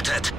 geschaltet.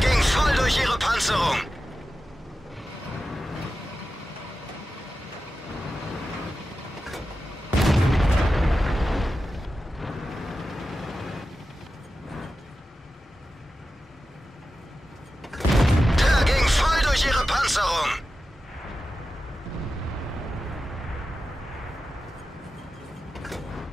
Ging voll durch ihre Panzerung.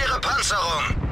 ihre Panzerung!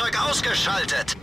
Fahrzeug ausgeschaltet.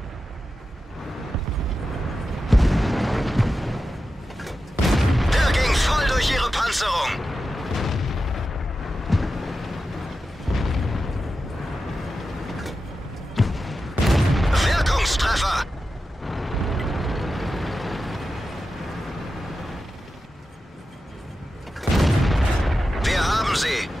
José.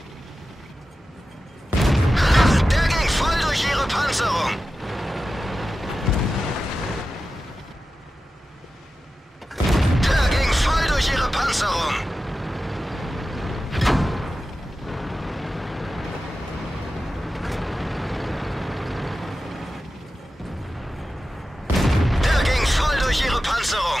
durch ihre Panzerung.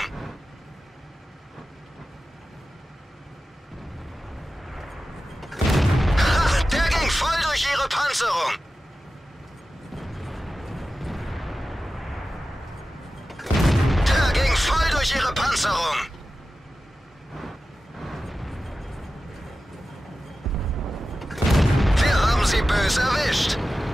Der ging voll durch ihre Panzerung. Der ging voll durch ihre Panzerung.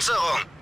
Armstrong.